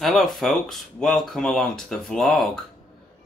Hello folks, welcome along to the vlog.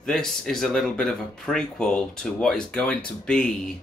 This is a little bit of a prequel to what is going to be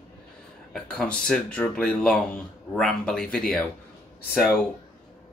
a considerably long, rambly video. So,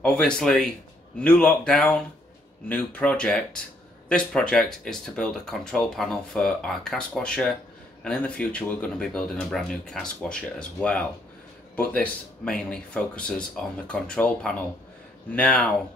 obviously, new lockdown, new project. This project is to build a control panel for our cask washer, and in the future we're going to be building a brand new cask washer as well. But this mainly focuses on the control panel. Now,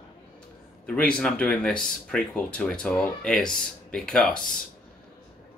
the reason I'm doing this prequel to it all is because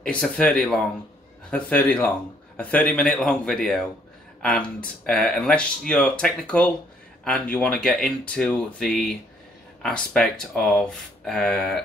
it's a 30 long, a 30 long, a 30 minute long video, and uh, unless you're technical and you want to get into the aspect of uh,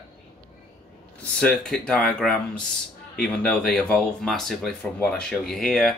circuit diagrams, even though they evolve massively from what I show you here,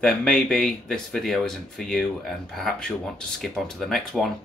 then maybe this video isn't for you, and perhaps you'll want to skip on to the next one.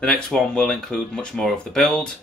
The next one will include much more of the build.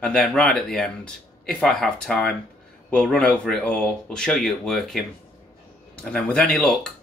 And then right at the end, if I have time, we'll run over it all, we'll show you it working. And then with any luck,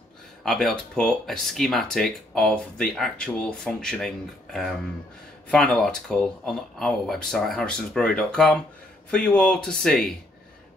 I'll be able to put a schematic of the actual functioning um, final article on our website, harrisonsbrewery.com, for you all to see.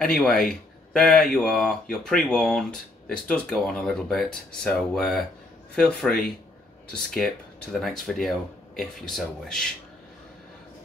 Anyway, there you are, you're pre-warned. This does go on a little bit, so uh, feel free to skip to the next video if you so wish.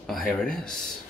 Well, here it is.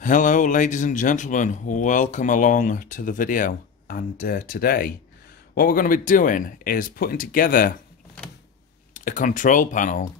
Hello, ladies and gentlemen. Welcome along to the video. And uh, today, what we're going to be doing is putting together a control panel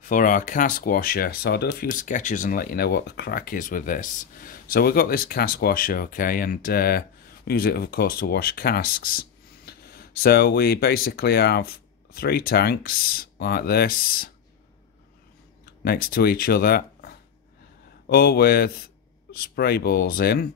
for our cask washer. So I'll do a few sketches and let you know what the crack is with this. So we've got this cask washer, okay, and uh, we use it, of course, to wash casks. So we basically have three tanks like this next to each other, or with spray balls in,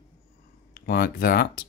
like that.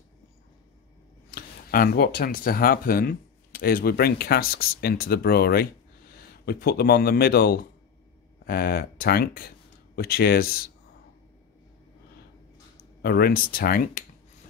And what tends to happen is we bring casks into the brewery, we put them on the middle uh, tank, which is a rinse tank,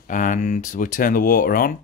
and we turn the water on,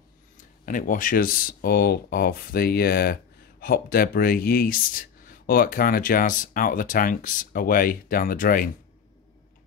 and it washes all of the uh, hop debris, yeast, all that kind of jazz out of the tanks, away down the drain,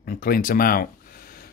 and cleans them out.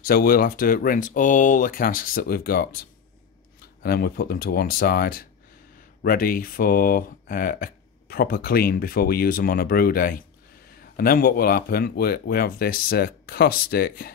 So we'll have to rinse all the casks that we've got, and then we put them to one side, ready for uh, a proper clean before we use them on a brew day. And then what will happen, we, we have this uh, caustic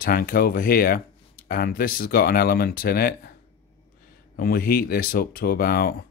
tank over here, and this has got an element in it, and we heat this up to about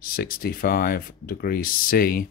65 degrees C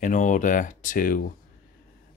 in order to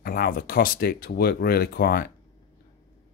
allow the caustic to work really quite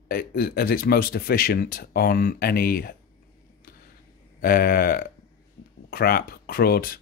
at its most efficient on any uh, crap, crud,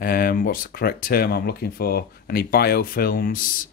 um, what's the correct term I'm looking for? Any biofilms,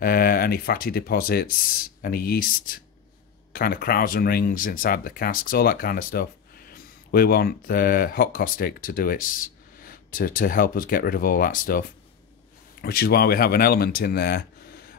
uh, any fatty deposits, any yeast kind of krausen rings inside the casks, all that kind of stuff. We want the hot caustic to do its to, to help us get rid of all that stuff, which is why we have an element in there.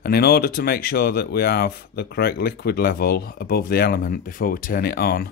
And in order to make sure that we have the correct liquid level above the element before we turn it on,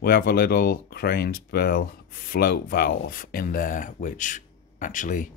we have a little crane's bell float valve in there, which actually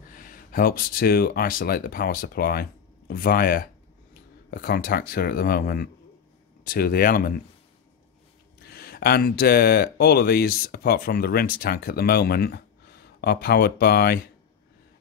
helps to isolate the power supply via a contactor at the moment to the element. And uh, all of these, apart from the rinse tank at the moment, are powered by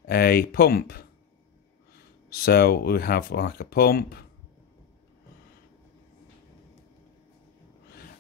a pump. So we have like a pump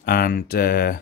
and uh,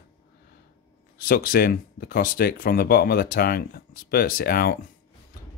sucks in the caustic from the bottom of the tank, spurts it out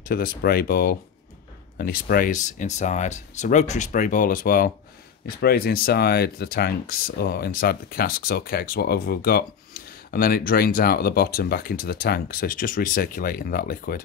to the spray ball and he sprays inside. It's a rotary spray ball as well. He sprays inside the tanks or inside the casks or kegs, whatever we've got and then it drains out of the bottom back into the tank. So it's just recirculating that liquid.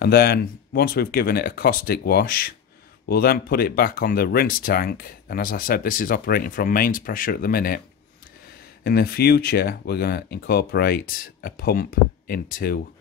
And then once we've given it a caustic wash, we'll then put it back on the rinse tank. And as I said, this is operating from mains pressure at the minute. In the future, we're going to incorporate a pump into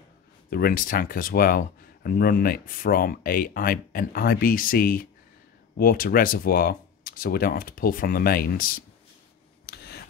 the rinse tank as well and run it from a an IBC water reservoir so we don't have to pull from the mains.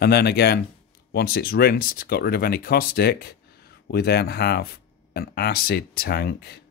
And then again, once it's rinsed, got rid of any caustic, we then have an acid tank.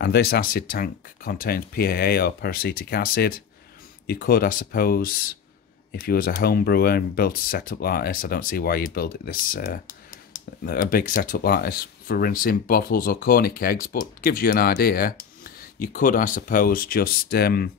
And this acid tank contains PAA or peracetic acid. You could, I suppose, if you was a home brewer and built a setup like this, I don't see why you'd build it this uh, a big setup like this for rinsing bottles or corny kegs, but gives you an idea. You could, I suppose, just um,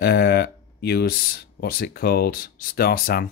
uh, use what's it called, Starsan,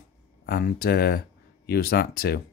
and uh, use that too.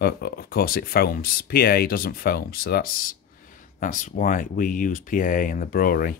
Uh, of course, it foams. PA doesn't foam, so that's that's why we use PA in the brewery.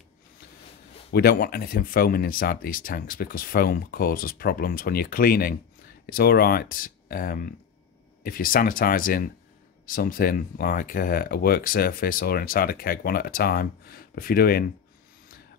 We don't want anything foaming inside these tanks because foam causes problems when you're cleaning. It's all right um, if you're sanitizing something like a, a work surface or inside a keg one at a time. But if you're doing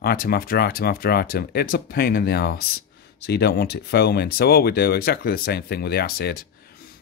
item after item after item, it's a pain in the arse. So you don't want it foaming. So all we do, exactly the same thing with the acid,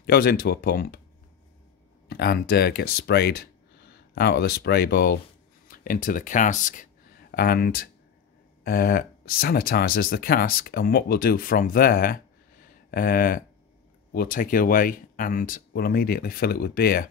goes into a pump and uh, gets sprayed out of the spray ball into the cask and uh, sanitizes the cask. And what we'll do from there, uh, we'll take it away and we'll immediately fill it with beer.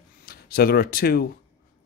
So there are two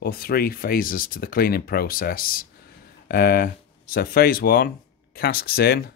or three phases to the cleaning process. Uh, so phase one, casks in,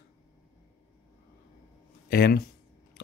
in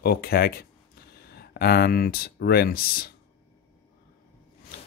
or keg, and rinse.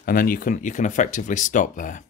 And then you can you can effectively stop there,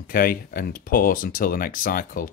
okay, and pause until the next cycle.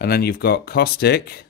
And then you've got caustic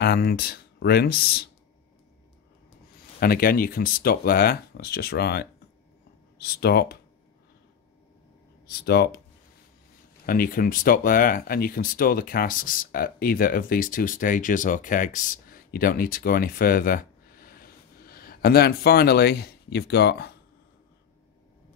and rinse and again, you can stop there. That's just right. Stop. Stop. And you can stop there and you can store the casks at either of these two stages or kegs. You don't need to go any further. And then finally, you've got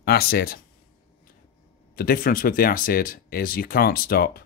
acid. The difference with the acid is you can't stop.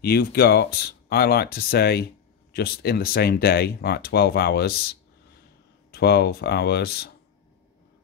You've got, I like to say, just in the same day, like 12 hours 12 hours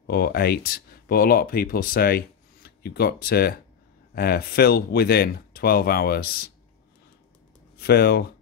or 8 but a lot of people say you've got to uh, fill within 12 hours. Fill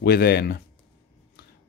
within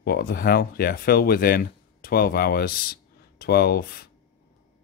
what the hell? Yeah fill within 12 hours. 12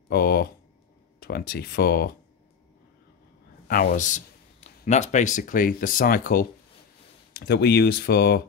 or 24 hours. And that's basically the cycle that we use for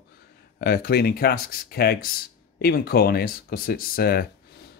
uh, cleaning casks, kegs, even cornies, because it's uh,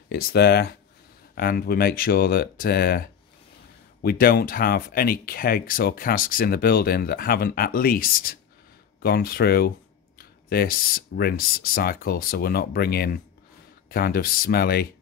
it's there, and we make sure that uh, we don't have any kegs or casks in the building that haven't at least gone through this rinse cycle, so we're not bringing kind of smelly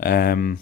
um,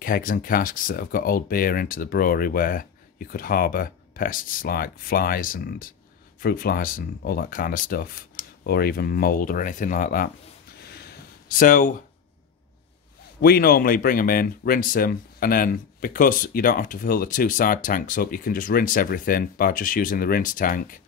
kegs and casks that have got old beer into the brewery where you could harbour pests like flies and fruit flies and all that kind of stuff, or even mold or anything like that. So we normally bring them in, rinse them, and then because you don't have to fill the two side tanks up, you can just rinse everything by just using the rinse tank,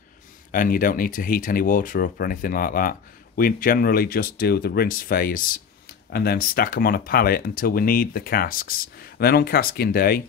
and you don't need to heat any water up or anything like that. We generally just do the rinse phase and then stack them on a pallet until we need the casks. And then on casking day,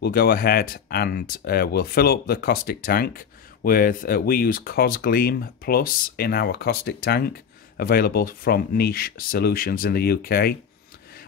we'll go ahead and uh, we'll fill up the caustic tank with uh, we use Cosgleam Plus in our caustic tank, available from Niche Solutions in the UK.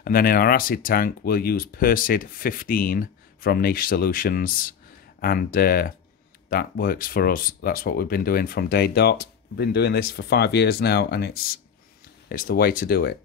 And then in our acid tank, we'll use Persid 15 from Niche Solutions, and uh, that works for us. That's what we've been doing from day dot. Been doing this for five years now, and it's it's the way to do it.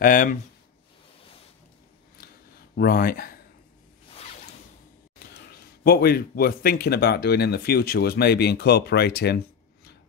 Um, right what we were thinking about doing in the future was maybe incorporating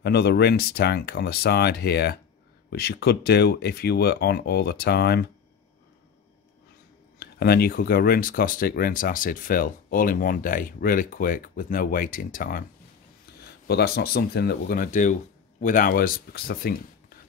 another rinse tank on the side here, which you could do if you were on all the time. And then you could go rinse caustic, rinse acid, fill, all in one day, really quick, with no waiting time. But that's not something that we're going to do with ours, because I think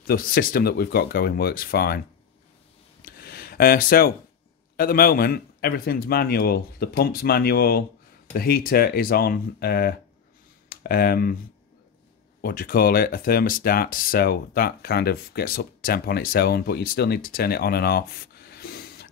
the system that we've got going works fine. Uh, so, at the moment, everything's manual. The pump's manual, the heater is on, uh, um, what do you call it, a thermostat, so that kind of gets up temp on its own, but you still need to turn it on and off.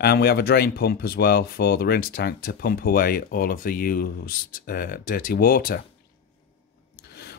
And we have a drain pump as well for the rinse tank to pump away all of the used uh, dirty water.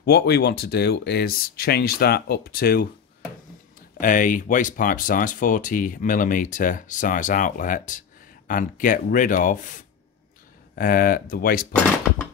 What we want to do is change that up to a waste pipe size, 40 millimeter size outlet, and get rid of uh, the waste pump,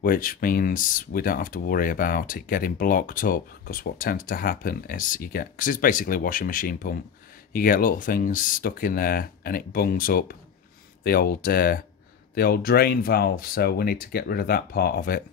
which means we don't have to worry about it getting blocked up. Because what tends to happen is you get, because it's basically a washing machine pump, you get little things stuck in there and it bungs up the old uh, the old drain valve. So we need to get rid of that part of it.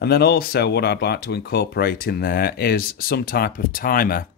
And then also what I'd like to incorporate in there is some type of timer.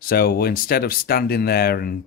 So instead of standing there and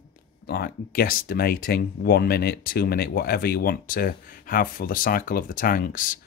like guesstimating one minute, two minute, whatever you want to have for the cycle of the tanks,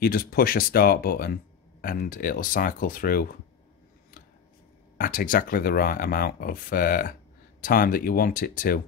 you just push a start button and it'll cycle through at exactly the right amount of uh, time that you want it to.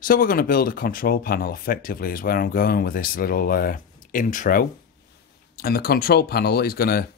So we're going to build a control panel effectively is where I'm going with this little uh, intro. And the control panel is going to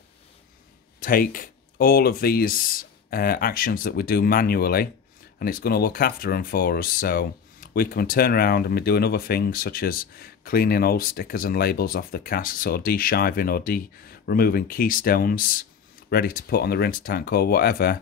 take all of these uh, actions that we do manually and it's going to look after them for us. So we can turn around and be doing other things such as cleaning old stickers and labels off the casks or de-shiving or de-removing keystones ready to put on the rinse tank or whatever.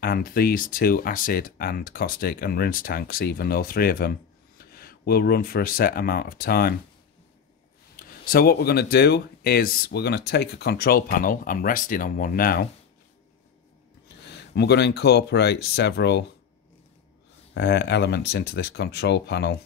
And these two acid and caustic and rinse tanks even, or three of them, will run for a set amount of time. So what we're going to do is we're going to take a control panel. I'm resting on one now. And we're going to incorporate several uh, elements into this control panel.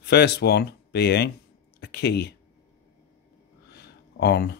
First one being a key on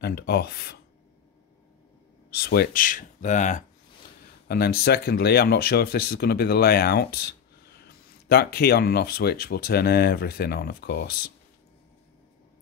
and off switch there. And then secondly, I'm not sure if this is going to be the layout. That key on and off switch will turn everything on, of course.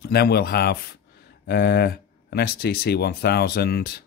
And then we'll have uh, an STC 1000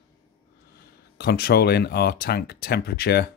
controlling our tank temperature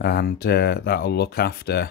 and uh, that'll look after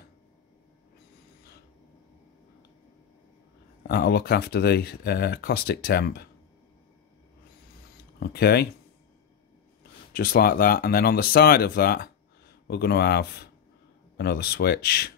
that'll look after the uh, caustic temp okay just like that and then on the side of that we're going to have another switch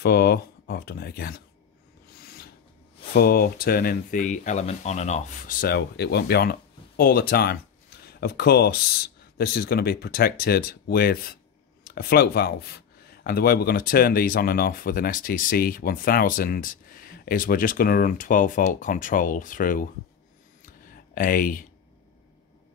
for, oh, I've done it again, for turning the element on and off. So it won't be on all the time. Of course, this is going to be protected with a float valve. And the way we're going to turn these on and off with an STC 1000 is we're just going to run 12 volt control through a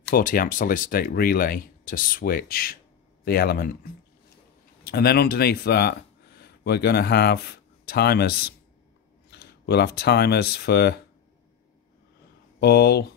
40 amp solid state relay to switch the element. And then underneath that, we're going to have timers. We'll have timers for all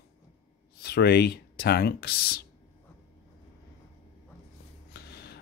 three tanks.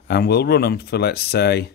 And we'll run them for, let's say,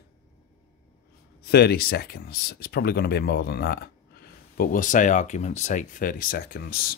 30 seconds. It's probably going to be more than that. But we'll say argument's sake 30 seconds.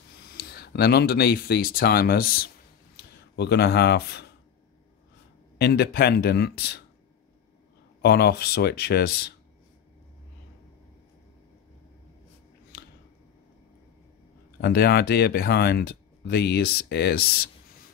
And then underneath these timers, we're going to have independent on off switches and the idea behind these is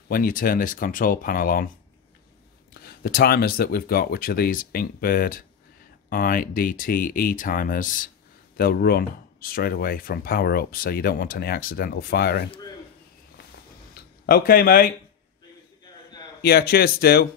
when you turn this control panel on the timers that we've got which are these Inkbird IDTE timers they'll run straight away from power up so you don't want any accidental firing okay mate yeah cheers Stu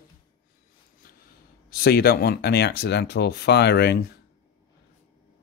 so you don't want any accidental firing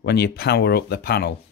when you power up the panel.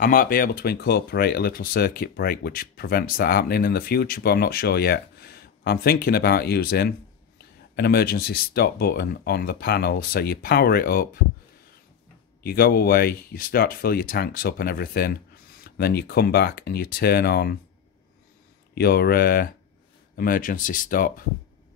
I might be able to incorporate a little circuit break which prevents that happening in the future, but I'm not sure yet. I'm thinking about using an emergency stop button on the panel so you power it up, you go away, you start to fill your tanks up and everything, and then you come back and you turn on your uh, emergency stop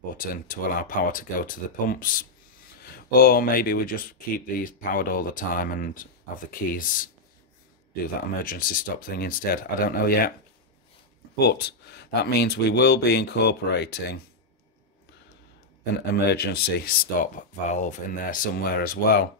button to allow power to go to the pumps. Or maybe we just keep these powered all the time and have the keys do that emergency stop thing instead. I don't know yet. But that means we will be incorporating an emergency stop valve in there somewhere as well.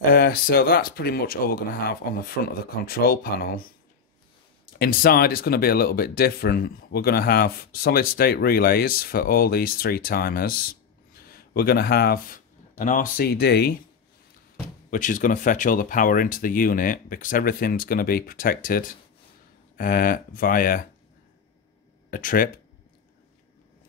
Uh, so that's pretty much all we're going to have on the front of the control panel. Inside, it's going to be a little bit different. We're going to have solid state relays for all these three timers. We're going to have an RCD, which is going to fetch all the power into the unit because everything's going to be protected uh, via a trip.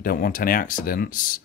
Don't want any accidents.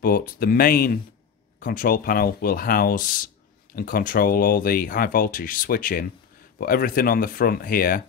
But the main control panel will house and control all the high voltage switching, but everything on the front here,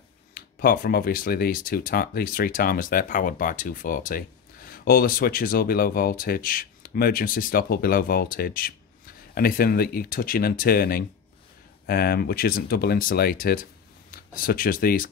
apart from obviously these two these three timers, they're powered by 240. All the switches will be low voltage, emergency stop will be low voltage. Anything that you're touching and turning, um, which isn't double insulated, such as these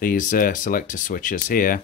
these uh, selector switches here,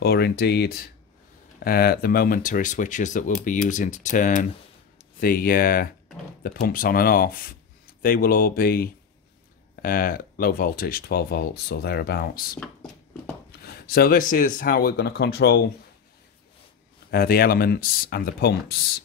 or indeed uh, the momentary switches that we'll be using to turn the uh, the pumps on and off, they will all be uh, low voltage, 12 volts or thereabouts. So this is how we're going to control uh, the elements and the pumps.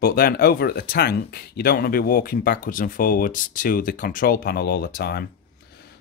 But then over at the tank, you don't want to be walking backwards and forwards to the control panel all the time.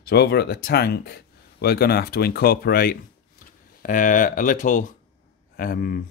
So over at the tank, we're going to have to incorporate uh, a little um,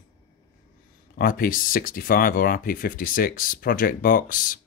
IP65 or IP56 project box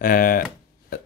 uh,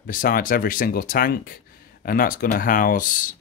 besides every single tank and that's going to house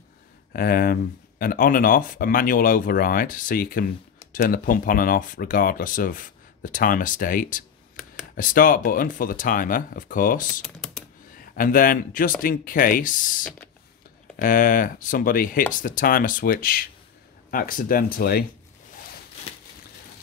um, an on and off, a manual override so you can turn the pump on and off regardless of the timer state, a start button for the timer of course and then just in case uh, somebody hits the timer switch accidentally.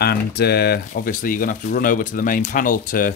And uh, obviously you're going to have to run over to the main panel to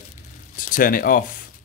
to turn it off.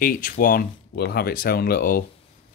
Each one will have its own little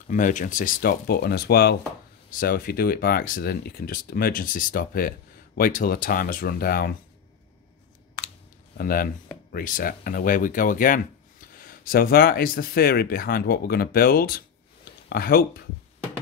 emergency stop button as well. So if you do it by accident you can just emergency stop it wait till the timer's run down and then reset and away we go again. So that is the theory behind what we're going to build. I hope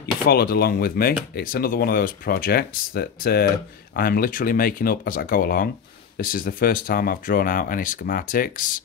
you followed along with me. It's another one of those projects that uh, I'm literally making up as I go along. This is the first time I've drawn out any schematics.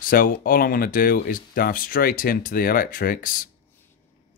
So all I'm going to do is dive straight into the electrics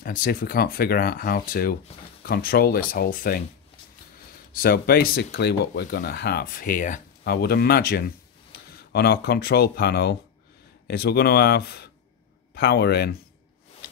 and see if we can't figure out how to control this whole thing. So basically what we're going to have here, I would imagine, on our control panel, is we're going to have power in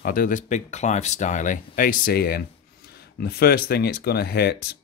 I'll do this big Clive Styley, AC in. And the first thing it's going to hit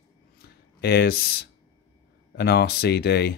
is an RCD.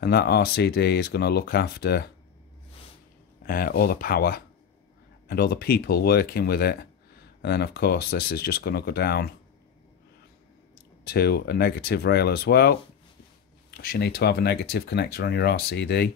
And that RCD is going to look after uh, all the power and all the people working with it. And then of course this is just going to go down to a negative rail as well. So you need to have a negative connector on your RCD.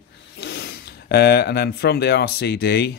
Uh, and then from the RCD,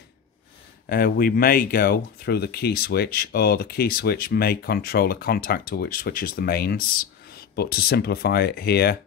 uh, we may go through the key switch, or the key switch may control a contactor which switches the mains. But to simplify it here,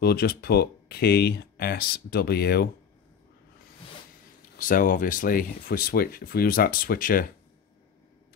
we'll just put key SW. So obviously, if we switch, if we use that to switch a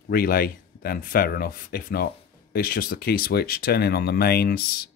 relay, then fair enough. If not, it's just the key switch turning on the mains,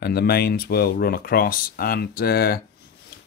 and the mains will run across and. Uh,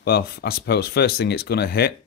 well, I suppose first thing it's going to hit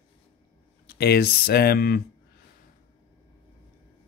is um,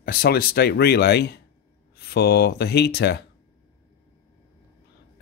a solid state relay for the heater.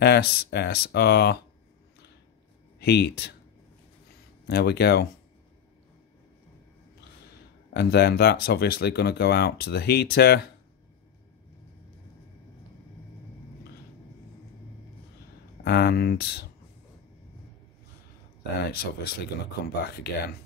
SSR heat. There we go. And then that's obviously going to go out to the heater. And then it's obviously going to come back again.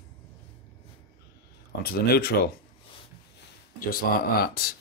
Onto the neutral. Just like that.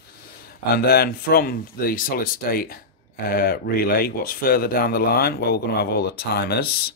And then from the solid state uh, relay what's further down the line? Well we're going to have all the timers.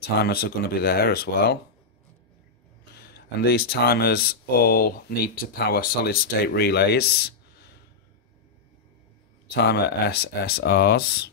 Timers are going to be there as well. And these timers all need to power solid state relays. Timer SSRs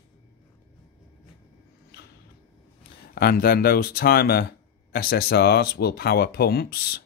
and then those timer SSRs will power pumps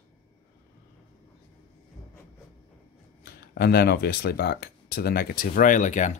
and then obviously back to the negative rail again.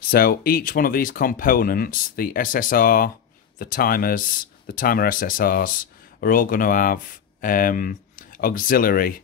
So each one of these components, the SSR, the timers, the timer SSRs, are all going to have um, auxiliary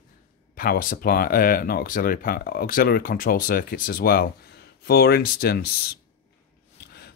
power supply, uh, not auxiliary power, auxiliary control circuits as well. For instance,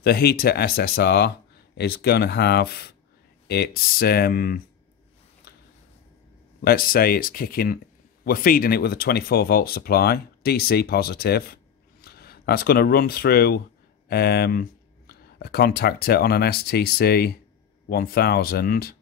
the heater SSR is going to have its um, let's say it's kicking we're feeding it with a 24 volt supply DC positive that's going to run through um, a contactor on an STC 1000,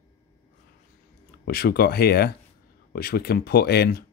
which we've got here, which we can put in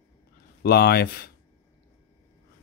live,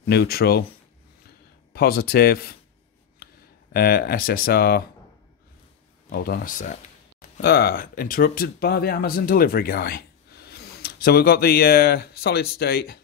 neutral, positive, uh, SSR. Hold on a sec. Ah, interrupted by the Amazon delivery guy. So we've got the uh, solid state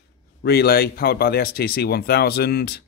relay powered by the STC 1000,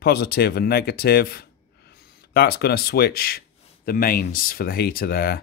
positive and negative. That's going to switch the mains for the heater there.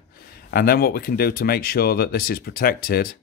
And then what we can do to make sure that this is protected,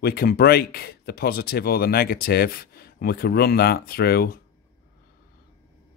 we can break the positive or the negative and we can run that through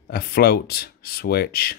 a float switch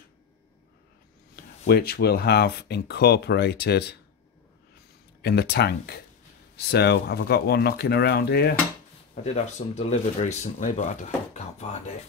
which we'll have incorporated in the tank. So have I got one knocking around here? I did have some delivered recently, but I can't find it.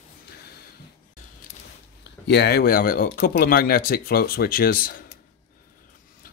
Yeah, here we have it. A couple of magnetic float switches.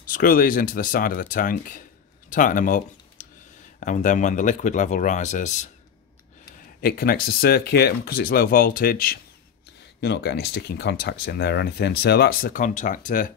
Screw these into the side of the tank, tighten them up, and then when the liquid level rises, it connects the circuit, and because it's low voltage, you're not getting any sticking contacts in there or anything. So that's the contactor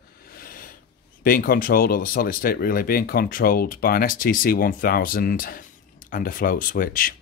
being controlled, or the solid state relay being controlled by an STC 1000 and a float switch.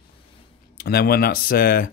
And then when that's uh,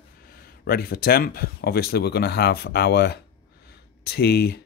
ready for temp, obviously we're going to have our TC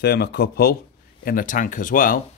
thermocouple in the tank as well,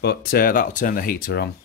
but uh, that'll turn the heater on.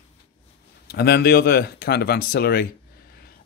And then the other kind of ancillary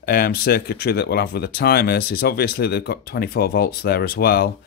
um, circuitry that we'll have with the timers is obviously they've got 24 volts there as well.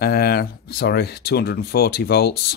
Uh, sorry, 240 volts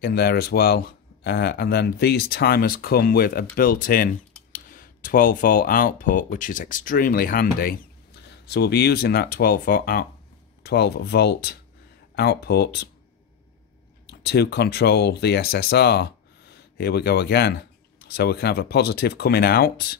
in there as well. Uh, and then these timers come with a built-in 12 volt output, which is extremely handy. So we'll be using that 12 volt, out, 12 volt output to control the SSR. Here we go again. So we can have a positive coming out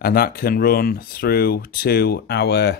and that can run through to our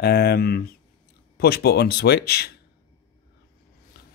um, push button switch.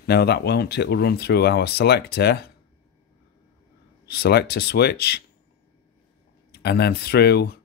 No, that won't. It will run through our selector, selector switch, and then through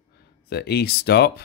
the e-stop.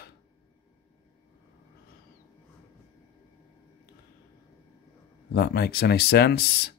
That makes any sense.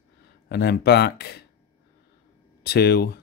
And then back to,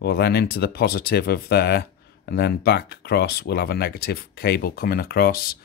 well then into the positive of there and then back across we'll have a negative cable coming across.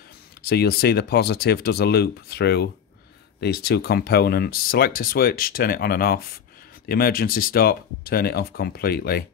So you'll see the positive does a loop through these two components. Select a switch turn it on and off. The emergency stop turn it off completely.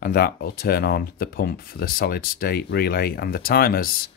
And that will turn on the pump for the solid state relay and the timers.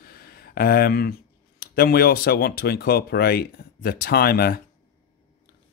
Um, then we also want to incorporate the timer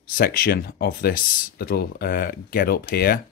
section of this little uh, get up here.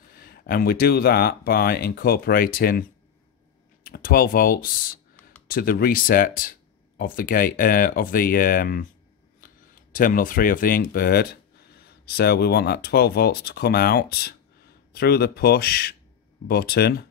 And we do that by incorporating 12 volts to the reset of the gate uh, of the um, terminal 3 of the Inkbird so we want that 12 volts to come out through the push button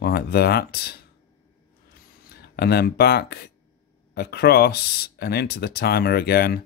like that and then back across and into the timer again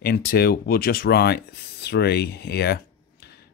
into we'll just write 3 here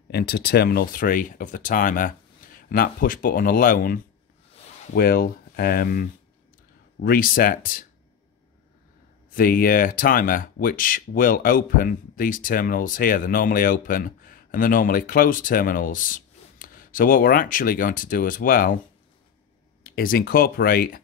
into terminal 3 of the timer and that push button alone will um, reset the uh, timer which will open these terminals here. They're normally open and they're normally closed terminals. So what we're actually going to do as well is incorporate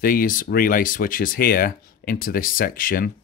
these relay switches here into this section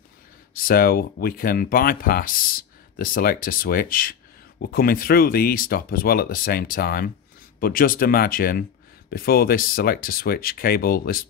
so we can bypass the selector switch. We're coming through the e-stop as well at the same time but just imagine before this selector switch cable, this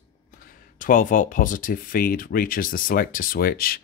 12 volt positive feed reaches the selector switch,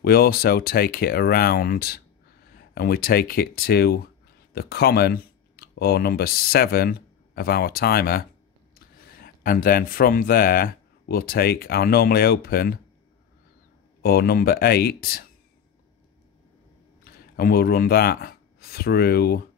we also take it around and we take it to the common or number 7 of our timer. And then from there we'll take our normally open or number 8 and we'll run that through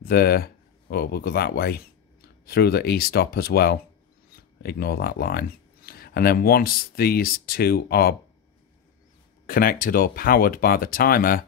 the or we'll go that way through the e-stop as well. Ignore that line. And then once these two are connected or powered by the timer,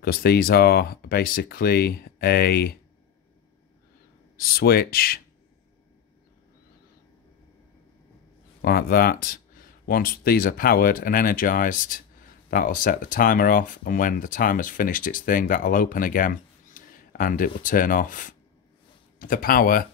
because these are basically a switch like that. Once these are powered and energized, that'll set the timer off and when the timer's finished its thing, that'll open again and it will turn off the power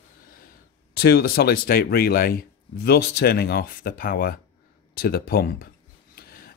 to the solid state relay, thus turning off the power to the pump.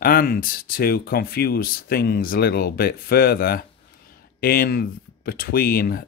And to confuse things a little bit further, in between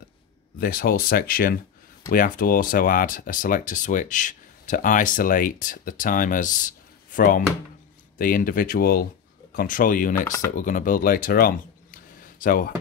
this whole section, we have to also add a selector switch to isolate the timers from the individual control units that we're going to build later on. So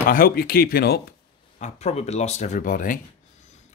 I hope you're keeping up. I probably lost everybody.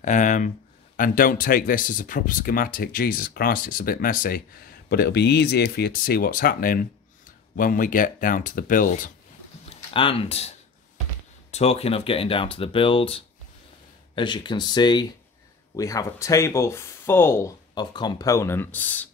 Um, and don't take this as a proper schematic. Jesus Christ, it's a bit messy. But it'll be easier for you to see what's happening when we get down to the build. And talking of getting down to the build, as you can see, we have a table full of components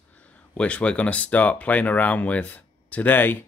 which we're going to start playing around with today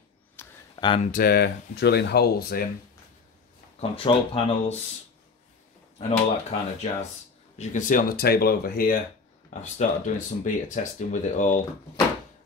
and uh, drilling holes in control panels and all that kind of jazz. As you can see on the table over here, I've started doing some beta testing with it all.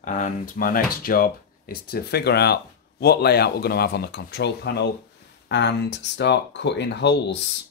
And my next job is to figure out what layout we're going to have on the control panel and start cutting holes.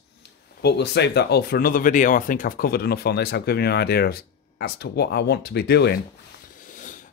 But we'll save that all for another video. I think I've covered enough on this. I've given you an idea as, as to what I want to be doing.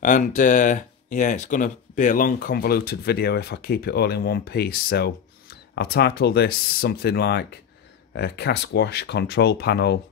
And uh, yeah, it's going to be a long convoluted video if I keep it all in one piece. So I'll title this something like uh, Cask Wash Control Panel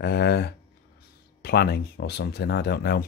uh, planning or something. I don't know.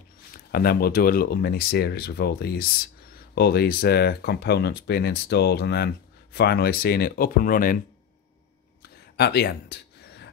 And then we'll do a little mini series with all these all these uh, components being installed, and then finally seeing it up and running at the end.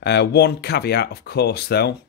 Uh, one caveat, of course, though.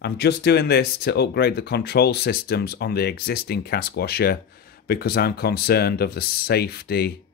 I'm just doing this to upgrade the control systems on the existing cask washer because I'm concerned of the safety.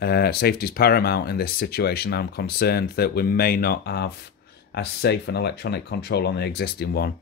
Uh, safety is paramount in this situation. I'm concerned that we may not have as safe an electronic control on the existing one.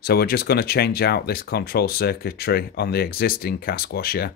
So we're just going to change out this control circuitry on the existing cask washer.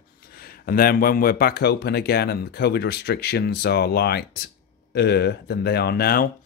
And then when we're back open again and the COVID restrictions are lighter than they are now,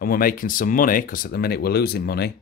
and we're making some money, because at the minute we're losing money,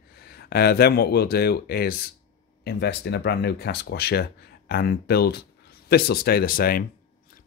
uh, then what we'll do is invest in a brand new cask washer and build, this will stay the same,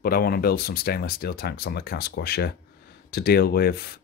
but I want to build some stainless steel tanks on the cask washer to deal with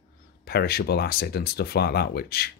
peracetic acid and stuff like that, which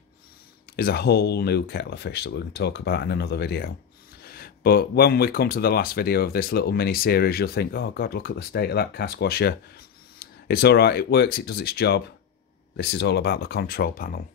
is a whole new kettle of fish that we can talk about in another video. But when we come to the last video of this little mini series, you'll think, oh God, look at the state of that cask washer. It's all right, it works, it does its job. This is all about the control panel.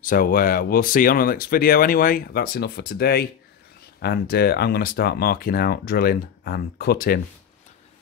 So uh, we'll see you on the next video anyway. That's enough for today. And uh, I'm going to start marking out, drilling and cutting.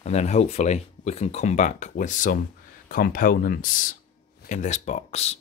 And then hopefully we can come back with some components in this box.